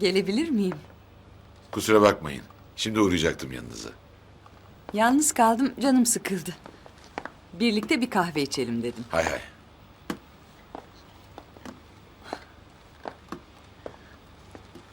Gelebilir miyim? Kusura bakmayın. Şimdi uğrayacaktım yanınıza. Yalnız kaldım, canım sıkıldı. Birlikte bir kahve içelim dedim. Hay hay.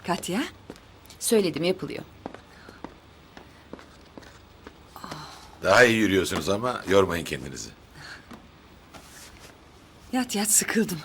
Katya, Söyledim yapılıyor. Daha iyi yürüyorsunuz ama yormayın kendinizi. yat yat sıkıldım.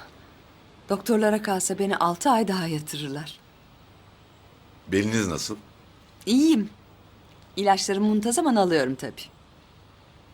Doktorlara kalsa beni altı ay daha yatırırlar. Beliniz nasıl? İyiyim. İlaçlarımı muntazaman alıyorum tabii.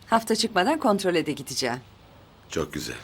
Hafta çıkmadan kontrole de gideceğim. Çok güzel.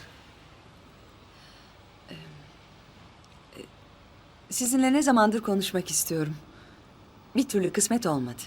Sizinle ne zamandır konuşmak istiyorum. Bir türlü kısmet olmadı.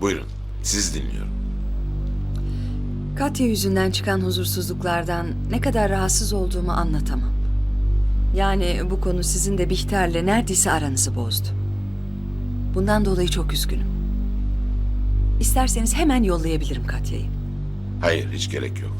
Buyurun. Sizi dinliyorum. Katya yüzünden çıkan huzursuzluklardan ne kadar rahatsız olduğumu anlatamam. Yani bu konu sizin de Bihter'le neredeyse aranızı bozdu. Bundan dolayı çok üzgünüm. İsterseniz hemen yollayabilirim Katya'yı. Hayır, hiç gerek yok.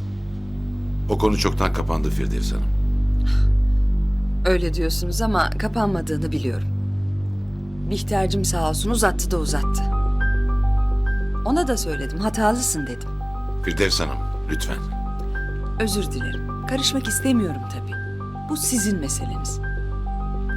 O konu çoktan kapandı Firdevs Hanım. Öyle diyorsunuz ama kapanmadığını biliyorum. Bihter'cim sağ olsun uzattı da uzattı. Ona da söyledim hatalısın dedim. Firdevs Hanım, lütfen. Özür dilerim. Karışmak istemiyorum tabii. Bu sizin meseleniz.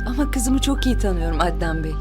Ama kızımı çok iyi tanıyorum Adnan Bey.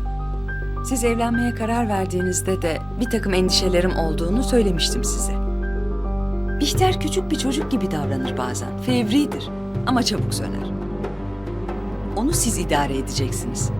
Siz evlenmeye karar verdiğinizde de bir takım endişelerim olduğunu söylemiştim size. Bihter küçük bir çocuk gibi davranır bazen. Fevridir ama çabuk söner. Onu siz idare edeceksiniz.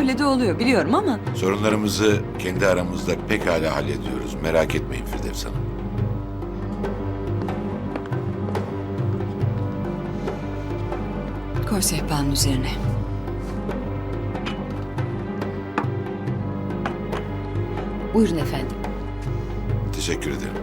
Öyle de oluyor biliyorum ama Sorunlarımızı kendi aramızda pekala hallediyoruz. Merak etmeyin Firdevs Hanım. koy sehpanın üzerine. Buyurun efendim. Teşekkür ederim.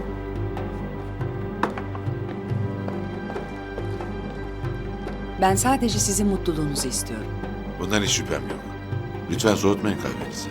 Ben sadece sizin mutluluğunuzu istiyorum. Bundan hiç şüphem yok. Lütfen soğutmayın kahvenizi.